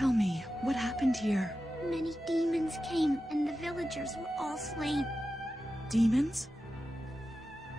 Tell me, what happened here? Many demons came, and the villagers were all slain. Demons?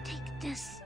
Take this.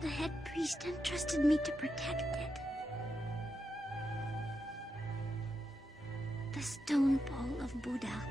The head priest entrusted me to protect it. The stone bowl of Buddha.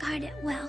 Guard it well.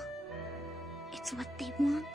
It's what they want.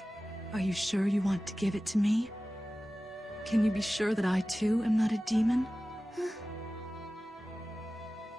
Are you sure you want to give it to me? Can you be sure that I too am not a demon?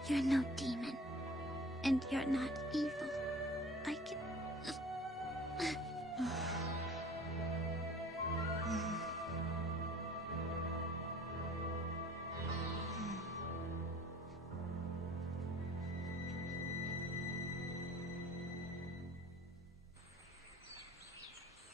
You're no demon. And you're not evil. I can.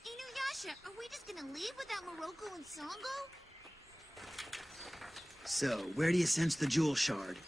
Inuyasha, are we just gonna leave without Miroku and Sango? So, where do you sense the jewel shard?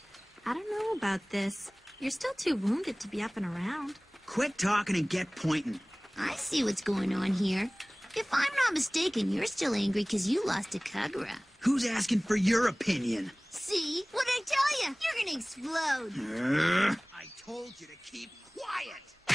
I don't know about this. You're still too wounded to be up and around. Quit talking and get pointing. I see what's going on here. If I'm not mistaken, you're still angry because you lost to Kagura. Who's asking for your opinion? See? What did I tell you? You're gonna explode. Urgh. I told you to keep quiet. Ah!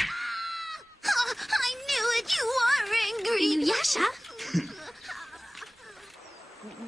I knew it. You are angry. Inuyasha?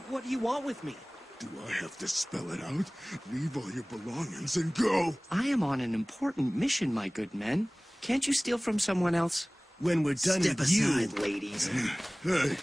What do you want with me? Do I have to spell it out? Leave all your belongings and go. I am on an important mission, my good men. Can't you steal from someone else? When we're done Step with you. aside, ladies. Hey.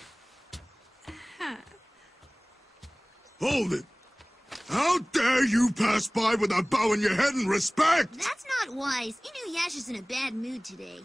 Hold it! How dare you pass by without bowing your head in respect? That's not wise. Inuyasha's in a bad mood today.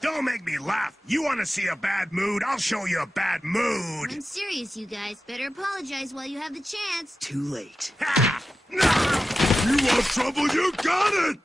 Don't make me laugh. You want to see a bad mood? I'll show you a bad mood. I'm serious, you guys. Better apologize while you have the chance. Too late. Ha! You want trouble? You got it!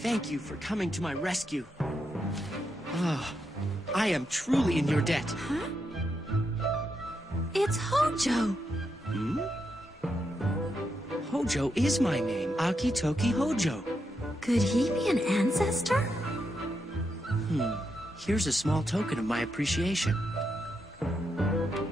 Thank you for coming to my rescue. Ah, I am truly in your debt. Huh? It's Hojo. Hojo is my name, Akitoki Hojo. Could he be an ancestor? Hmm. Here's a small token of my appreciation.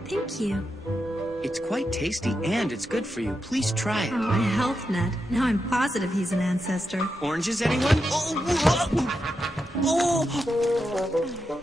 Thank you. It's quite tasty and it's good for you. Please try it. Oh, my health net. Now I'm positive he's an ancestor. Oranges, anyone? Oh, whoa! oh!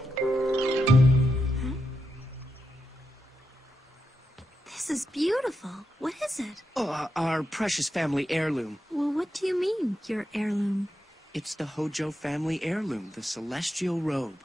This is beautiful. What is it? Oh, our precious family heirloom. Well, what do you mean, your heirloom? It's the Hojo family heirloom, the celestial robe.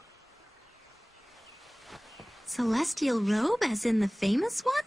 Celestial robe, as in the famous one?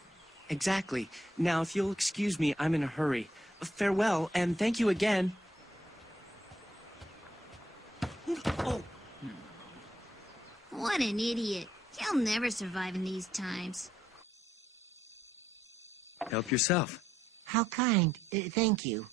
Exactly. Now, if you'll excuse me, I'm in a hurry. Farewell, and thank you again. Oh, What an idiot. He'll never survive in these times. Help yourself. How kind. Uh, thank you.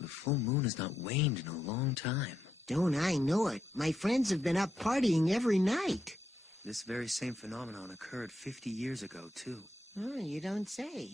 The full moon has not waned in a long time. Don't I know it? My friends have been up partying every night. This very same phenomenon occurred 50 years ago, too. Oh, you don't say.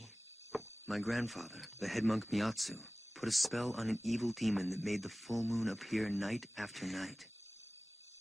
My grandfather, the head monk Miyatsu, put a spell on an evil demon that made the full moon appear night after night.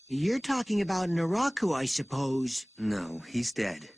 You're talking about Naraku, I suppose, No, he's dead.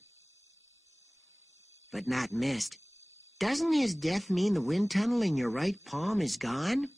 but not missed. Doesn't his death mean the wind tunnel in your right palm is gone?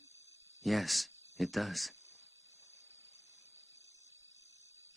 Yes, it does.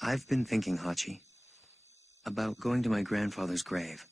I've been thinking, Hachi, about going to my grandfather's grave.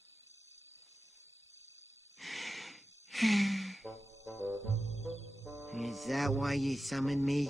Is that why you summoned me?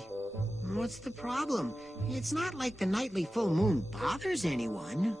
What's the problem? It's not like the nightly full moon bothers anyone.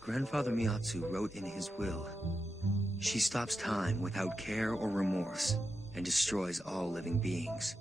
Grandfather Miyatsu wrote in his will, She stops time without care or remorse and destroys all living beings.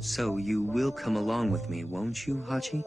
So you will come along with me, won't you, Hachi?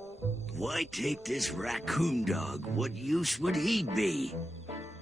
Why take this raccoon dog? What use would he be?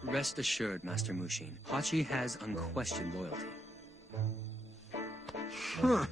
Rest assured, Master Mushin, Hachi has unquestioned loyalty. Huh.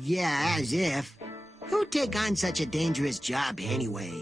Yeah, as if. Who'd take on such a dangerous job anyway?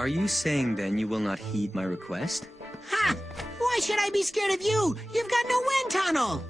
Are you saying then you will not heed my request? Ha! Why should I be scared of you? You've got no wind tunnel!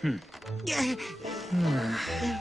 Hmm.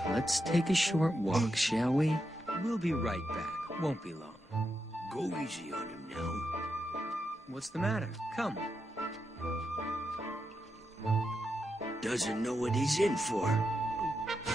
Let's take a short walk, shall we? We'll be right back. Won't be long. Go easy on him now. What's the matter? Come. Doesn't know what he's in for.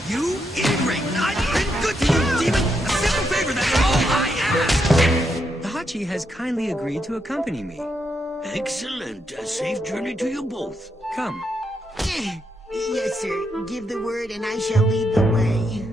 You ingrate! I've been good to you, demon! A simple favor, that's all I ask! The Hachi has kindly agreed to accompany me. Excellent. A safe journey to you both. Come. Yes, sir. Give the word and I shall lead the way.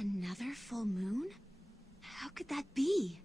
Another full moon? How could that be?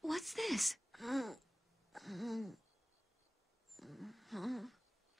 What's this? Uh,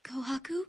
Kohaku?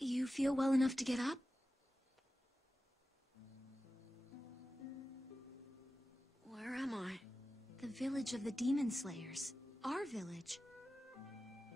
You feel well enough to get up? Where am I? The village of the Demon Slayers. Our village.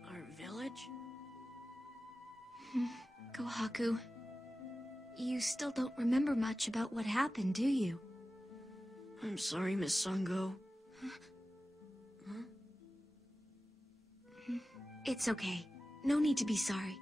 Our village? Kohaku, you still don't remember much about what happened, do you? I'm sorry, Miss Sango. It's okay. No need to be sorry.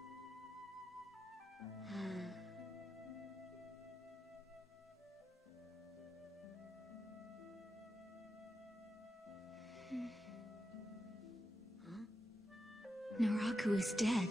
Naraku is dead,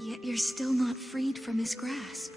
yet you're still not freed from his grasp.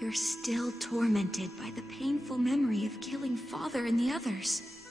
You're still tormented by the painful memory of killing Father and the others.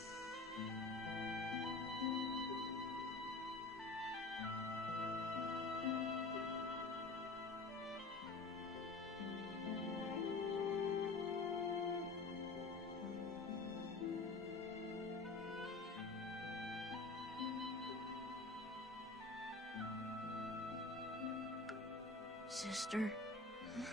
Sister,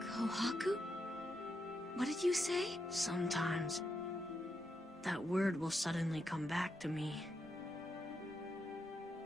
Kohaku? What did you say? sometimes that word will suddenly come back to me.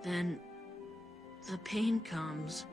Then the pain comes.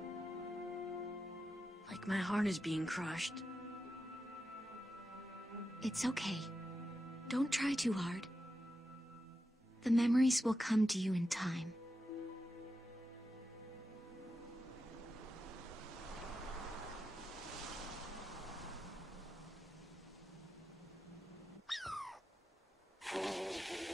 Like my heart is being crushed. It's okay. Don't try too hard. The memories will come to you in time.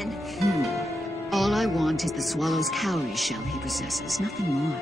Again. Hmm. All I want is the swallow's cowrie shell he possesses, nothing more.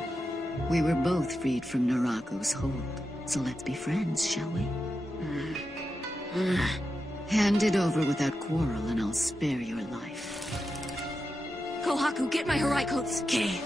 We were both freed from Naraku's hold, so let's be friends, shall we? Hand it over without quarrel, and I'll spare your life. Kohaku, get my Hiraikotsu. Okay.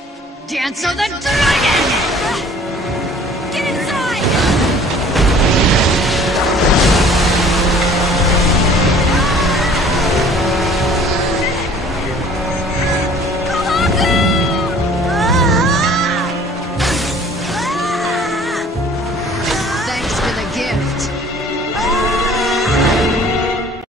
Dance of the Dragon! Get inside!